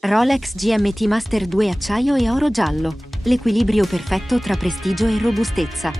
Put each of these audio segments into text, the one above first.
Rolex GMT Master 2 acciaio e oro giallo. L'equilibrio perfetto tra prestigio e robustezza.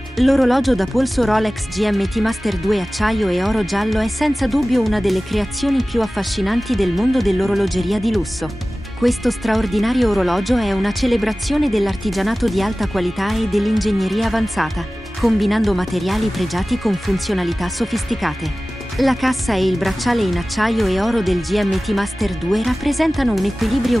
L'orologio da polso Rolex GMT Master 2 acciaio e oro giallo è senza dubbio una delle creazioni più affascinanti del mondo dell'orologeria di lusso. Questo straordinario orologio è una celebrazione dell'artigianato di alta qualità e dell'ingegneria avanzata, combinando materiali pregiati con funzionalità sofisticate. La cassa e il bracciale in acciaio e oro del GMT Master 2 rappresentano un equilibrio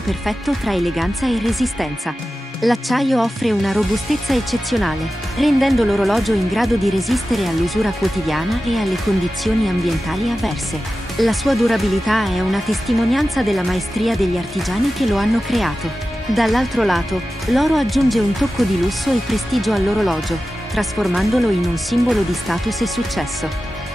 perfetto tra eleganza e resistenza. L'acciaio offre una robustezza eccezionale, rendendo l'orologio in grado di resistere all'usura quotidiana e alle condizioni ambientali avverse. La sua durabilità è una testimonianza della maestria degli artigiani che lo hanno creato. Dall'altro lato, l'oro aggiunge un tocco di lusso e prestigio all'orologio, trasformandolo in un simbolo di status e successo.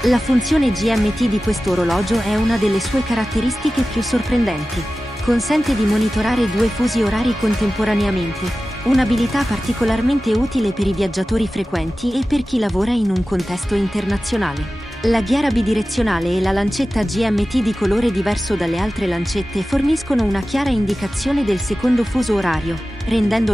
La funzione GMT di questo orologio è una delle sue caratteristiche più sorprendenti. Consente di monitorare due fusi orari contemporaneamente, un'abilità particolarmente utile per i viaggiatori frequenti e per chi lavora in un contesto internazionale. La ghiera bidirezionale e la lancetta GMT di colore diverso dalle altre lancette forniscono una chiara indicazione del secondo fuso orario, rendendo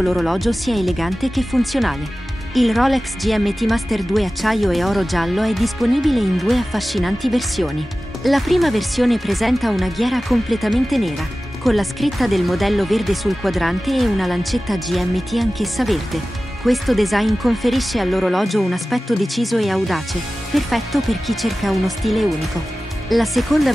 l'orologio sia elegante che funzionale. Il Rolex GMT Master 2 acciaio e oro giallo è disponibile in due affascinanti versioni. La prima versione presenta una ghiera completamente nera, con la scritta del modello verde sul quadrante e una lancetta GMT anch'essa verde. Questo design conferisce all'orologio un aspetto deciso e audace, perfetto per chi cerca uno stile unico. La seconda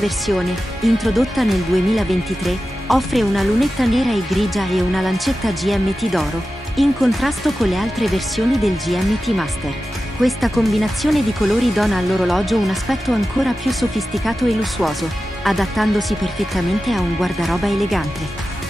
versione, introdotta nel 2023, offre una lunetta nera e grigia e una lancetta GMT d'oro, in contrasto con le altre versioni del GMT Master. Questa combinazione di colori dona all'orologio un aspetto ancora più sofisticato e lussuoso, adattandosi perfettamente a un guardaroba elegante.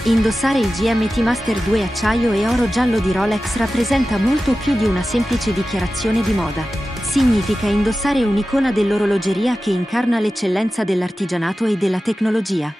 Indossare il GMT Master 2 acciaio e oro giallo di Rolex rappresenta molto più di una semplice dichiarazione di moda. Significa indossare un'icona dell'orologeria che incarna l'eccellenza dell'artigianato e della tecnologia.